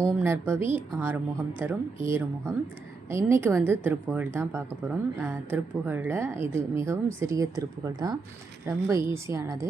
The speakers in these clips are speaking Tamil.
ஓம் நற்பவி ஆறுமுகம் தரும் ஏறுமுகம். இன்றைக்கி வந்து திருப்புகழ் தான் பார்க்க போகிறோம் திருப்புகழில் இது மிகவும் சிறிய திருப்புகழ் தான். ரொம்ப ஈஸியானது.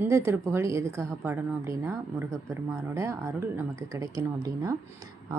இந்த திருப்புகழ் எதுக்காக பாடணும் அப்படின்னா முருகப்பெருமானோட அருள் நமக்கு கிடைக்கணும் அப்படின்னா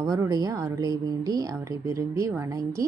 அவருடைய அருளை வேண்டி அவரை விரும்பி வணங்கி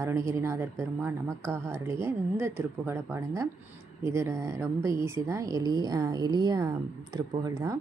அருணகிரிநாதர் பெருமான் நமக்காக அருளிய இந்த திருப்புகளை பாடுங்கள் இது ரொம்ப ஈஸி தான். எளிய எளிய திருப்புகழ் தான்.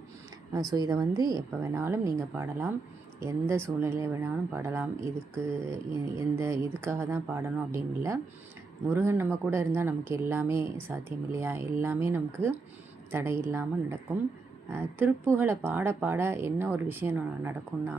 ஸோ இதை வந்து எப்போ வேணாலும் நீங்கள் பாடலாம். எந்த சூழ்நிலை வேணாலும் பாடலாம். இதுக்கு எந்த இதுக்காக தான் பாடணும் அப்படின்னு இல்லை. முருகன் நம்ம கூட இருந்தால் நமக்கு எல்லாமே சாத்தியம் இல்லையா? எல்லாமே நமக்கு தடை இல்லாமல் நடக்கும். திருப்புகளை பாட பாட என்ன ஒரு விஷயம் நடக்கும்னா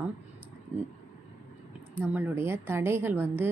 நம்மளுடைய தடைகள் வந்து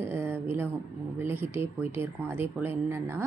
விலகும் விலகிட்டே போயிட்டே இருக்கும். அதே போல் என்னென்னா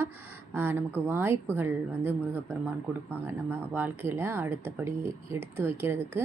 நமக்கு வாய்ப்புகள் வந்து முருகப்பெருமான் கொடுப்பாங்க. நம்ம வாழ்க்கையில் அடுத்தபடி எடுத்து வைக்கிறதுக்கு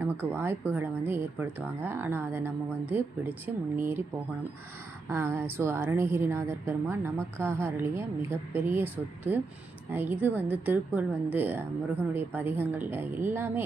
நமக்கு வாய்ப்புகளை வந்து ஏற்படுத்துவாங்க. ஆனால் அதை நம்ம வந்து பிடிச்சு முன்னேறி போகணும். ஸோ அருணகிரிநாதர் பெருமான் நமக்காக அருளிய மிகப்பெரிய சொத்து. இது வந்து திருப்புகள் வந்து முருகனுடைய பதிகங்கள் எல்லாமே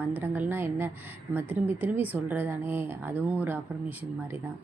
மந்திரங்கள்னால் என்ன? நம்ம திரும்பி திரும்பி சொல்கிறதானே அதுவும் ஒரு அஃபர்மேஷன் மாதிரி தான்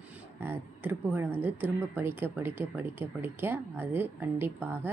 திருப்புகளை வந்து திரும்ப படிக்க படிக்க படிக்க படிக்க அது கண்டிப்பாக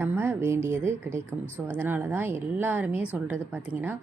நம்ம வேண்டியது கிடைக்கும். ஸோ அதனால தான் எல்லாருமே சொல்கிறது பார்த்திங்கன்னா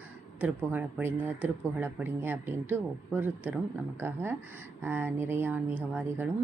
திருப்புகழை படிங்க திருப்புகழை படிங்க அப்படின்ட்டு ஒவ்வொருத்தரும் நமக்காக நிறைய ஆன்மீகவாதிகளும்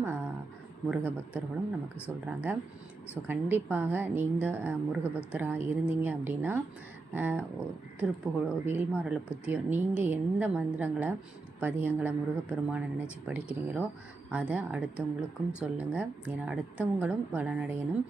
முருக பக்தர்களும் நமக்கு சொல்கிறாங்க ஸோ கண்டிப்பாக நீங்கள் முருக பக்தராக இருந்தீங்க அப்படின்னா திருப்புகழோ வேல்மாரலை பற்றியோ நீங்கள் எந்த மந்திரங்களை பதியங்களை முருகப்பெருமானை நினச்சி படிக்கிறீங்களோ அதை அடுத்தவங்களுக்கும் சொல்லுங்கள் ஏன்னா அடுத்தவங்களும் பலனடையணும்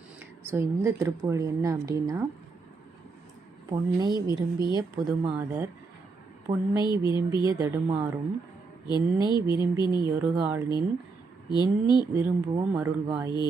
ஸோ இந்த திருப்புகழ் என்ன அப்படின்னா பொன்னை விரும்பிய புதுமாதர் பொன்மை விரும்பிய தடுமாறும் என்னை விரும்பினியொருகால்நின் எண்ணி விரும்புவோம் அருள்வாயே.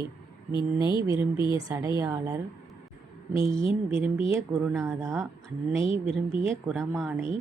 மின்னை விரும்பிய சடையாளர் மெய்யின் விரும்பிய குருநாதா அன்னை விரும்பிய குரமானை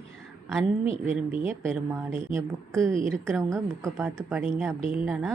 அன்மி விரும்பிய பெருமாளே. இங்கே புக்கு இருக்கிறவங்க புக்கை பார்த்து படிங்க. அப்படி இல்லைன்னா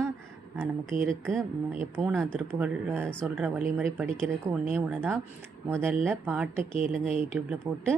நமக்கு இருக்குது எப்போவும் நான் திருப்புகள் சொல்கிற வழிமுறை படிக்கிறதுக்கு ஒன்றே ஒன்று தான் முதல்ல பாட்டு கேளுங்க யூடியூப்பில் போட்டு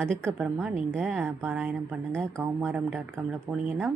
அதுக்கப்புறமா நீங்கள் பாராயணம் பண்ணுங்கள் கௌமாரம் டாட் காமில் போனீங்கன்னா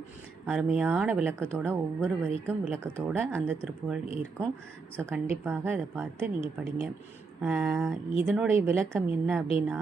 அருமையான விளக்கத்தோட ஒவ்வொரு வரிக்கும் விளக்கத்தோட அந்த திருப்புகள் இருக்கும். ஸோ கண்டிப்பாக இதை பார்த்து நீங்கள் படிங்க. இதனுடைய விளக்கம் என்ன அப்படின்னா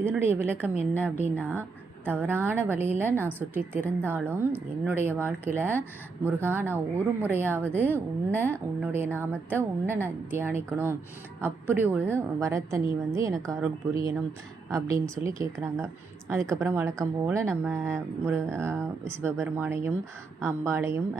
இதனுடைய விளக்கம் என்ன அப்படின்னா தவறான வழியில் நான் சுற்றி திருந்தாலும் என்னுடைய வாழ்க்கையில் முருகா நான் ஒரு முறையாவது உன்னை உன்னுடைய நாமத்தை உன்னை நான் தியானிக்கணும். அப்படி ஒரு வரத்தை நீ வந்து எனக்கு அருள் புரியணும். அப்படின்னு சொல்லி கேட்குறாங்க அதுக்கப்புறம் வழக்கம் போல் நம்ம ஒரு சிவபெருமானையும் அம்பாளையும்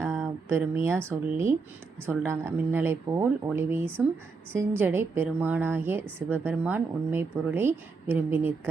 பெருமையாக சொல்லி சொல்கிறாங்க மின்னலை போல் ஒளி வீசும் செஞ்சடை பெருமானாகிய சிவபெருமான் உண்மை பொருளை விரும்பி நிற்க.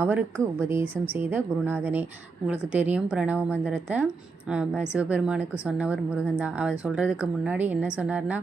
அவருக்கு உபதேசம் செய்த குருநாதனே. உங்களுக்கு தெரியும் பிரணவ மந்திரத்தை சிவபெருமானுக்கு சொன்னவர் முருகன் தான் அவர் சொல்கிறதுக்கு முன்னாடி என்ன சொன்னார்னா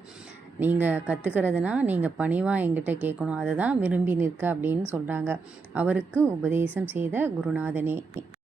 நீங்கள் கற்றுக்கிறதுனா நீங்கள் பணிவாக எங்கிட்ட கேட்கணும் அதை தான் விரும்பி நிற்க அப்படின்னு சொல்கிறாங்க அவருக்கு உபதேசம் செய்த குருநாதனே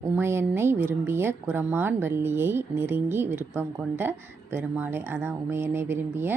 உமையன்னை விரும்பிய குரமான் வள்ளியை நெருங்கி விருப்பம் கொண்ட பெருமாளே. அதான் உமையன்னை விரும்பிய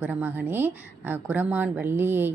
குரமகனே குரமான் வள்ளியை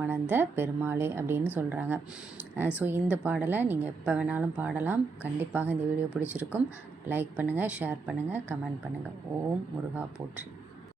மணந்த பெருமாளே அப்படின்னு சொல்கிறாங்க ஸோ இந்த பாடலை நீங்கள் எப்போ வேணாலும் பாடலாம். கண்டிப்பாக இந்த வீடியோ பிடிச்சிருக்கும். லைக் பண்ணுங்கள் ஷேர் பண்ணுங்கள் கமெண்ட் பண்ணுங்கள் ஓம் முருகா போற்றி.